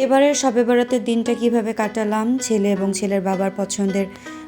এবারের সবে বরাতের দিনটা কীভাবে কাটালাম, ছেলে এবং ছেলের বাবার পছন্দের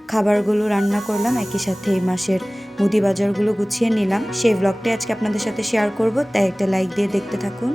খাবারগুলো রান্না করলাম, একই সাথে এই মাসের মুদি বাজারগুলো গুছিয়ে নিলাম। সেই ব্লগটি আজকে আপনাদের সাথে শেয়ার করব, তাই একটা লাইক দিয়ে দেখতে থাকুন।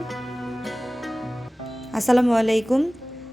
আসসালামু আলাইকুম।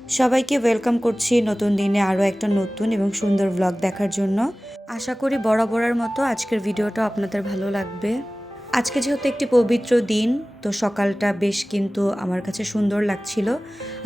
সবাইকে ওয়েলকাম করছি নতুন দিনে আরও একটা নতুন এবং সুন্দর ব্লগ দেখার জন্য। আশা করি বরাবরের মতো আজকের ভিডিওটা আপনাদের ভালো লাগবে। আজকে যেহেতু একটি পবিত্র দিন, তো সকালটা বেশ কিন্তু আমার কাছে সুন্দর লাগছিল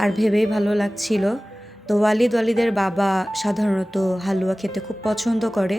আর ভেবেই ভালো লাগছিল। তো ওয়ালিদ ওয়ালিদের বাবা সাধারণত হালুয়া খেতে খুব পছন্দ করে।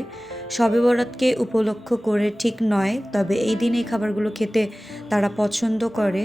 সবে বরাতকে উপলক্ষ করে ঠিক নয়, তবে এই দিন এই খাবারগুলো খেতে তারা পছন্দ করে।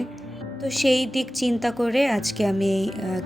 তো সেই দিক চিন্তা করে আজকে আমি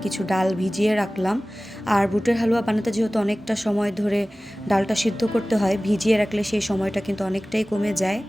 কিছু ডাল ভিজিয়ে রাখলাম। আর বুটের হালুয়া বানাতে যেহেতু অনেকটা সময় ধরে ডালটা সিদ্ধ করতে হয়, ভিজিয়ে রাখলে সেই সময়টা কিন্তু অনেকটাই কমে যায়।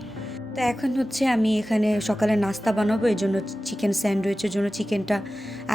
তো এখন হচ্ছে আমি এখানে সকালে নাস্তা বানাবো, এই জন্য চিকেন স্যান্ডউইচের জন্য চিকেনটা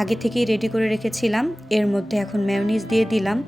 আগে থেকেই রেডি করে রেখেছিলাম। এর মধ্যে এখন ম্যাওনিজ দিয়ে দিলাম।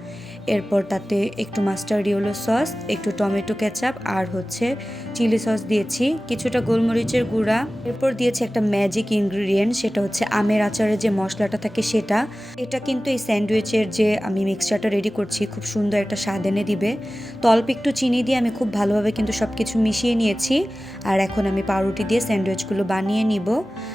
এরপর তাতে একটু মাস্টার্ড ইয়েলো সস একটু টমেটো কেচাপ আর হচ্ছে চিলি সস দিয়েছি, কিছুটা গোলমরিচের গুঁড়া। এরপর দিয়েছি একটা ম্যাজিক ইনগ্রিডিয়েন্ট সেটা হচ্ছে আমের আচারের যে মশলাটা থাকে সেটা। এটা কিন্তু এই স্যান্ডউইচের যে আমি মিক্সচারটা রেডি করছি, খুব সুন্দর একটা স্বাদ এনে দিবে। তো অল্প একটু চিনি দিয়ে আমি খুব ভালোভাবে কিন্তু সব কিছু মিশিয়ে নিয়েছি। আর এখন আমি পাউরুটি দিয়ে স্যান্ডউইচগুলো বানিয়ে নিব।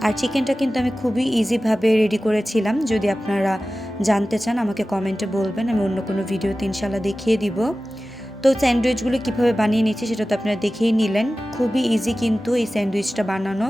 আর চিকেনটা কিন্তু আমি খুবই ইজিভাবে রেডি করেছিলাম। যদি আপনারা জানতে চান, আমাকে কমেন্টে বলবেন, আমি অন্য কোনো ভিডিওতে ইনশাল্লাহ দেখিয়ে দিব। তো স্যান্ডউইচগুলো কীভাবে বানিয়ে নিচ্ছি সেটা তো আপনারা দেখেই নিলেন। খুবই ইজি কিন্তু এই স্যান্ডউইচটা বানানো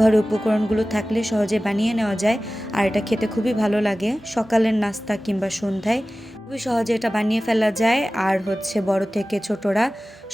ঘরে উপকরণগুলো থাকলে সহজে বানিয়ে নেওয়া যায় আর এটা খেতে খুবই ভালো লাগে। সকালের নাস্তা কিংবা সন্ধ্যায় খুবই সহজে এটা বানিয়ে ফেলা যায়। আর হচ্ছে বড় থেকে ছোটরা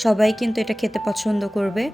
সবাই কিন্তু এটা খেতে পছন্দ করবে।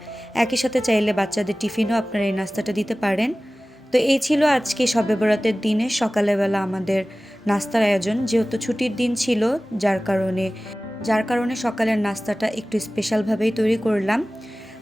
একই সাথে চাইলে বাচ্চাদের টিফিনও আপনারা এই নাস্তাটা দিতে পারেন। তো এই ছিল আজকে সবে বরাতের দিনে। সকালবেলা আমাদের নাস্তার আয়োজন। যেহেতু ছুটির দিন ছিল, যার কারণে যার কারণে সকালের নাস্তাটা একটু স্পেশালভাবেই তৈরি করলাম।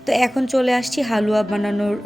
তো এখন চলে আসছি হালুয়া বানানোর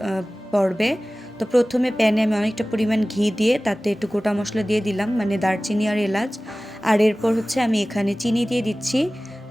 পর্বে। তো প্রথমে প্যানে আমি অনেকটা পরিমাণ ঘি দিয়ে তাতে একটু গোটা মশলা দিয়ে দিলাম মানে দারচিনি আর এলাচ। আর এরপর হচ্ছে আমি এখানে চিনি দিয়ে দিচ্ছি।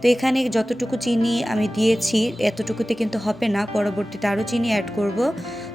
তো এখানে যতটুকু চিনি আমি দিয়েছি, এতটুকুতে কিন্তু হবে না, পরবর্তীতে আরও চিনি অ্যাড করব।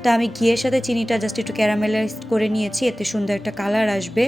তো আমি ঘিয়ের সাথে চিনিটা জাস্ট একটু ক্যারামেলাইজ করে নিয়েছি, এতে সুন্দর একটা কালার আসবে।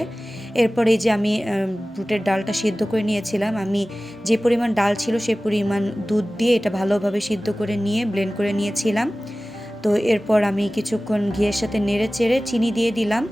এরপরে যে আমি বুটের ডালটা সিদ্ধ করে নিয়েছিলাম, আমি যে পরিমাণ ডাল ছিল সেই পরিমাণ দুধ দিয়ে এটা ভালোভাবে সিদ্ধ করে নিয়ে ব্লেন্ড করে নিয়েছিলাম। তো এরপর আমি কিছুক্ষণ ঘিয়ের সাথে নেড়ে চেড়ে চিনি দিয়ে দিলাম।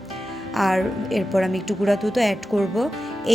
আর এরপর আমি একটু গুঁড়া দুধও অ্যাড করব।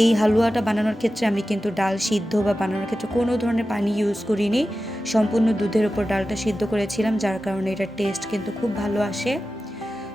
এই হালুয়াটা বানানোর ক্ষেত্রে আমি কিন্তু ডাল সিদ্ধ বা বানানোর ক্ষেত্রে কোনো ধরনের পানি ইউজ করিনি। সম্পূর্ণ দুধের ওপর ডালটা সিদ্ধ করেছিলাম, যার কারণে এটার টেস্ট কিন্তু খুব ভালো আসে।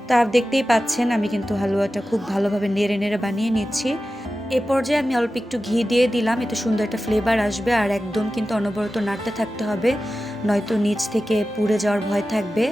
তা দেখতেই পাচ্ছেন, আমি কিন্তু হালুয়াটা খুব ভালোভাবে নেড়ে নেড়ে বানিয়ে নিচ্ছি। এ পর্যায়ে আমি অল্প একটু ঘি দিয়ে দিলাম, এতে সুন্দর একটা ফ্লেভার আসবে আর একদম কিন্তু অনবরত নাড়তে থাকতে হবে, নয়তো নিচ থেকে পুড়ে যাওয়ার ভয় থাকবে।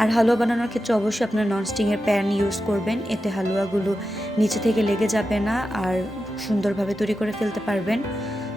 আর হালুয়া বানানোর ক্ষেত্রে অবশ্যই আপনার ননস্টিংয়ের প্যান ইউজ করবেন, এতে হালুয়াগুলো নিচে থেকে লেগে যাবে না আর সুন্দরভাবে তৈরি করে ফেলতে পারবেন।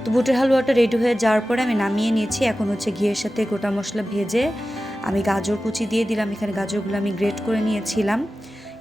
তো বুটের হালুয়াটা রেডি হয়ে যাওয়ার পরে আমি নামিয়ে নিয়েছি, এখন হচ্ছে ঘিয়ের সাথে গোটা মশলা ভেজে আমি গাজর কুচি দিয়ে দিলাম, এখানে গাজরগুলো আমি গ্রেট করে নিয়েছিলাম।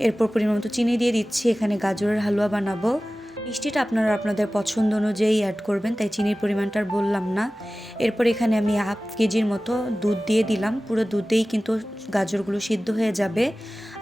এরপর পরিমাণ মতো চিনি দিয়ে দিচ্ছি, এখানে গাজরের হালুয়া বানাবো। মিষ্টিটা আপনারা আপনাদের পছন্দ অনুযায়ী অ্যাড করবেন, তাই চিনির পরিমাণটা বললাম না। এরপর এখানে আমি হাফ কেজির মতো দুধ দিয়ে দিলাম। পুরো দুধেই কিন্তু গাজরগুলো সিদ্ধ হয়ে যাবে।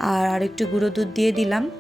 আর আরেকটু গুঁড়ো দুধ দিয়ে দিলাম।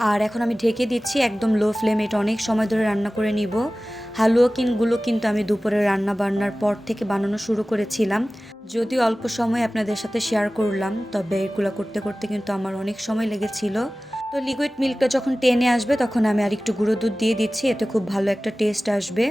আর এখন আমি ঢেকে দিচ্ছি একদম লো ফ্লেমে এটা অনেক সময় ধরে রান্না করে নিব। হালুয়া কিনগুলো কিন্তু আমি দুপুরে রান্না বান্নার পর থেকে বানানো শুরু করেছিলাম। যদি অল্প সময় আপনাদের সাথে শেয়ার করলাম, তবে এগুলো করতে করতে কিন্তু আমার অনেক সময় লেগেছিল। তো লিকুইড মিল্কটা যখন টেনে আসবে, তখন আমি আর একটু গুঁড়ো দুধ দিয়ে দিচ্ছি, এতে খুব ভালো একটা টেস্ট আসবে।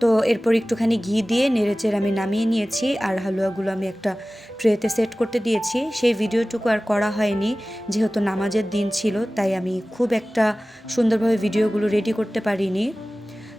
তো এরপর একটুখানি ঘি দিয়ে নেড়েচেড়ে আমি নামিয়ে নিয়েছি, আর হালুয়াগুলো আমি একটা ট্রেতে সেট করতে দিয়েছি। সেই ভিডিওটুকু আর করা হয়নি, যেহেতু নামাজের দিন ছিল, তাই আমি খুব একটা সুন্দরভাবে ভিডিওগুলো রেডি করতে পারিনি।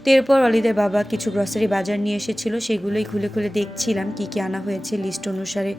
তো এরপর অলিদের বাবা কিছু গ্রসারি বাজার নিয়ে এসেছিল, সেগুলোই খুলে খুলে দেখছিলাম, কি কি আনা হয়েছে, লিস্ট অনুসারে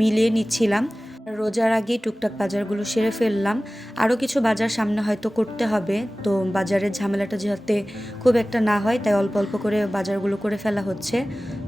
মিলিয়ে নিচ্ছিলাম। রোজার আগেই টুকটাক বাজারগুলো সেরে ফেললাম। আরও কিছু বাজার সামনে হয়তো করতে হবে, তো বাজারের ঝামেলাটা যাতে খুব একটা না হয়, তাই অল্প অল্প করে বাজারগুলো করে ফেলা হচ্ছে।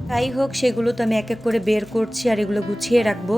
তাই হোক, সেগুলো তো আমি এক এক করে বের করছি আর এগুলো গুছিয়ে রাখব।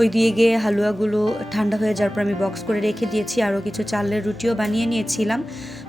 ওই দিয়ে গিয়ে হালুয়াগুলো ঠান্ডা হয়ে যাওয়ার পর আমি বক্স করে রেখে দিয়েছি আরও কিছু চালের রুটিও বানিয়ে নিয়েছিলাম।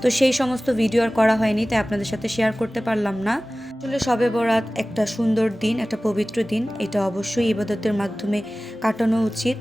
তো সেই সমস্ত ভিডিও আর করা হয়নি, তাই আপনাদের সাথে শেয়ার করতে পারলাম না। আসলে সবে বরাত একটা সুন্দর দিন, একটা পবিত্র দিন, এটা অবশ্যই ইবাদতের মাধ্যমে কাটানো উচিত।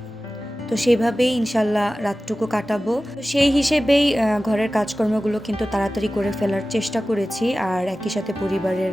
তো সেইভাবেই ইনশাল্লাহ রাতটুকু কাটাবো। তো সেই হিসেবেই ঘরের কাজকর্মগুলো কিন্তু তাড়াতাড়ি করে ফেলার চেষ্টা করেছি আর একই সাথে পরিবারের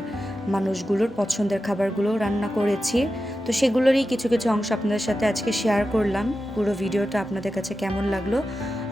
মানুষগুলোর পছন্দের খাবারগুলো রান্না করেছি। তো সেগুলোরই কিছু কিছু অংশ আপনাদের সাথে আজকে শেয়ার করলাম। পুরো ভিডিওটা আপনাদের কাছে কেমন লাগল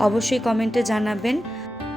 অবশ্যই কমেন্টে জানাবেন।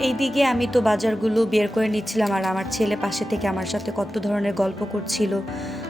এইদিকে আমি তো বাজারগুলো বের করে নিচ্ছিলাম আর আমার ছেলে পাশে থেকে আমার সাথে কত ধরনের গল্প করছিল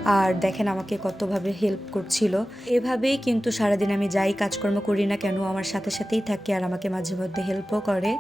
আর দেখেন আমাকে কতভাবে হেল্প করছিল। এভাবেই কিন্তু সারাদিন আমি যাই, কাজকর্ম করি না কেন, আমার সাথে সাথেই থাকে আর আমাকে মাঝে মধ্যে হেল্পও করে।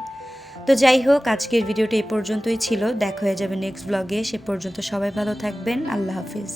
তো যাই হোক, আজকের ভিডিওটা এই পর্যন্তই ছিল। দেখা হয়ে যাবে নেক্সট ব্লগে সে পর্যন্ত সবাই ভালো থাকবেন। আল্লাহ হাফিজ।